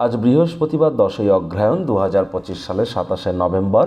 আজ বৃহস্পতিবার দশই অগ্রহায়ণ দু হাজার পঁচিশ সালের সাতাশে নভেম্বর।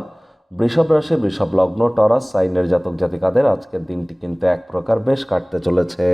বৃষভ রাশি, বৃষভ লগ্ন, টরাস, সাইনের জাতক জাতিকাদের আজকের দিনটি কিন্তু এক প্রকার বেশ কাটতে চলেছে।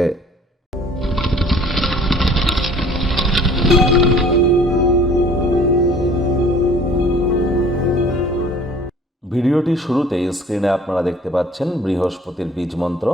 ভিডিওটি শুরুতেই স্ক্রিনে আপনারা দেখতে পাচ্ছেন বৃহস্পতির বীজ মন্ত্র।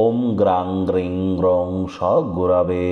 ওম গ্রাং গ্রিং গ্রং স গুরাবে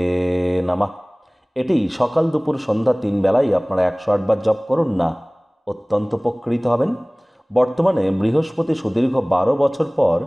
নামা। এটি সকাল দুপুর সন্ধ্যা তিন বেলায় আপনারা একশো আটবার জপ করুন না, অত্যন্ত উপকৃত হবেন। বর্তমানে বৃহস্পতি সুদীর্ঘ বারো বছর পর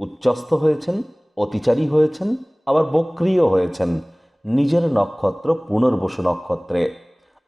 উচ্চস্থ হয়েছেন, অতিচারী হয়েছেন, আবার বক্রিয় হয়েছেন। নিজের নক্ষত্র পুনর্বসু নক্ষত্রে।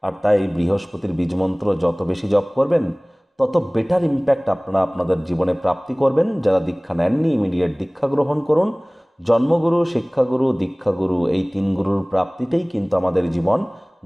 আর তাই বৃহস্পতির বীজমন্ত্র যত বেশি জপ করবেন, তত বেটার ইম্প্যাক্ট আপনারা আপনাদের জীবনে প্রাপ্তি করবেন। যারা দীক্ষা নেননি ইমিডিয়েট দীক্ষা গ্রহণ করুন। জন্মগুরু, শিক্ষাগুরু, দীক্ষাগুরু এই তিন গুরুর প্রাপ্তিতেই কিন্তু আমাদের জীবন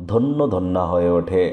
ধন্য ধন্য হয়ে ওঠে।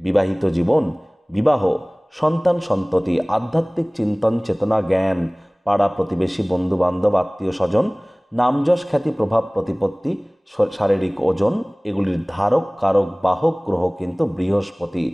বিবাহিত জীবন, বিবাহ, সন্তান সন্ততি, আধ্যাত্মিক চিন্তন চেতনা জ্ঞান, পাড়া প্রতিবেশী বন্ধু বান্ধব আত্মীয় স্বজন, নামযশ খ্যাতি, প্রভাব প্রতিপত্তি শারীরিক ওজন এগুলির ধারক, কারক, বাহক, গ্রহ কিন্তু বৃহস্পতি।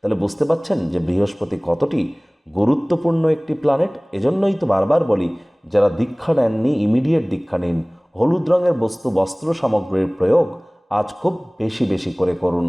তাহলে বুঝতে পাচ্ছেন যে বৃহস্পতি কতটি? গুরুত্বপূর্ণ একটি প্ল্যানেট এজন্যই তো বারবার বলি, যারা দীক্ষা নেননি ইমিডিয়েট দীক্ষা নিন। হলুদ রঙের বস্তু, বস্ত্র সামগ্রীর প্রয়োগ আজ খুব বেশি বেশি করে করুন।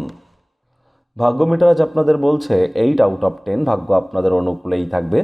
ভাগ্য মিটার আজ আপনাদের বলছে এইট আউট অফ টেন ভাগ্য আপনাদের অনুকূলেই থাকবে।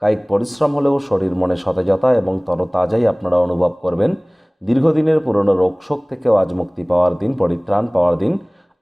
কায়িক পরিশ্রম হলেও শরীর মনে সতেজতা এবং তরতাজাই আপনারা অনুভব করবেন। দীর্ঘদিনের পুরনো রোগশোক থেকেও আজ মুক্তি পাওয়ার দিন, পরিত্রাণ পাওয়ার দিন।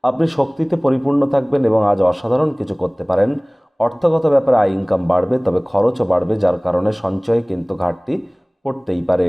আপনি শক্তিতে পরিপূর্ণ থাকবেন এবং আজ অসাধারণ কিছু করতে পারেন। অর্থগত ব্যাপারে আয় ইনকাম বাড়বে, তবে খরচও বাড়বে, যার কারণে সঞ্চয়ে কিন্তু ঘাটতি পড়তেই পারে।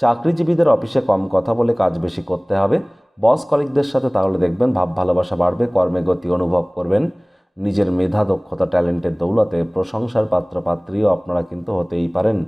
চাকরিজীবীদের অফিসে কম কথা বলে কাজ বেশি করতে হবে। বস কলিকদের সাথে তাহলে দেখবেন ভাব ভালোবাসা বাড়বে, কর্মে গতি অনুভব করবেন। নিজের মেধা, দক্ষতা, ট্যালেন্টের দৌলতে প্রশংসার পাত্রপাত্রীও আপনারা কিন্তু হতেই পারেন।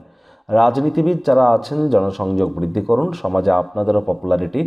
রাজনীতিবিদ যারা আছেন, জনসংযোগ বৃদ্ধি করুন। সমাজে আপনাদেরও পপুলারিটি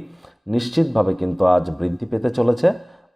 নিশ্চিতভাবে কিন্তু আজ বৃদ্ধি পেতে চলেছে।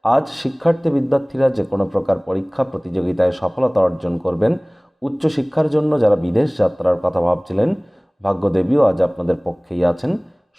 আজ শিক্ষার্থী বিদ্যার্থীরা যে কোনো প্রকার পরীক্ষা, প্রতিযোগিতায় সফলতা অর্জন করবেন। উচ্চশিক্ষার জন্য যারা বিদেশ যাত্রার কথা ভাবছিলেন, ভাগ্যদেবীও আজ আপনাদের পক্ষেই আছেন।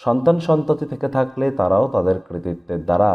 সন্তান সন্ততি থেকে থাকলে তারাও তাদের কৃতিত্বের দ্বারা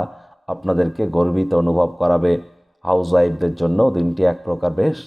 আপনাদেরকে গর্বিত অনুভব করাবে। হাউস ওয়াইফদের জন্য দিনটি এক প্রকার বেশ।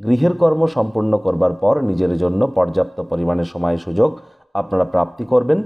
গৃহের কর্ম সম্পূর্ণ করবার পর নিজের জন্য পর্যাপ্ত পরিমাণে সময়, সুযোগ আপনারা প্রাপ্তি করবেন।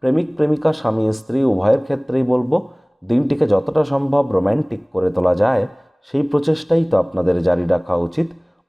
প্রেমিক, প্রেমিকা, স্বামী, স্ত্রী, উভয়ের ক্ষেত্রেই বলব দিনটিকে যতটা সম্ভব রোম্যান্টিক করে তোলা যায়, সেই প্রচেষ্টাই তো আপনাদের জারি রাখা উচিত।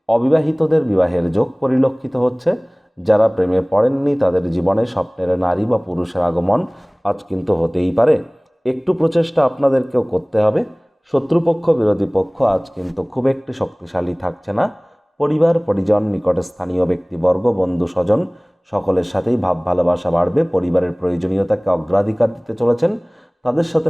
অবিবাহিতদের বিবাহের যোগ পরিলক্ষিত হচ্ছে। যারা প্রেমে পড়েননি, তাদের জীবনে স্বপ্নের নারী বা পুরুষের আগমন আজ কিন্তু হতেই পারে। একটু প্রচেষ্টা আপনাদেরকেও করতে হবে। শত্রুপক্ষ, বিরোধী পক্ষ আজ কিন্তু খুব একটি শক্তিশালী থাকছে না। পরিবার, পরিজন, নিকটে স্থানীয় ব্যক্তিবর্গ, বন্ধু, স্বজন সকলের সাথেই ভাব ভালোবাসা বাড়বে। পরিবারের প্রয়োজনীয়তাকে অগ্রাধিকার দিতে চলেছেন। তাদের সাথে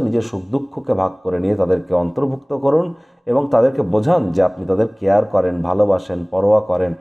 নিজের সুখ দুঃখকে ভাগ করে নিয়ে তাদেরকে অন্তর্ভুক্ত করুন এবং তাদেরকে বোঝান যে আপনি তাদের কেয়ার করেন, ভালোবাসেন, পরোয়া করেন।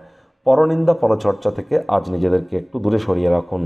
পরনিন্দা, পরচর্চা থেকে আজ নিজেদেরকে একটু দূরে সরিয়ে রাখুন।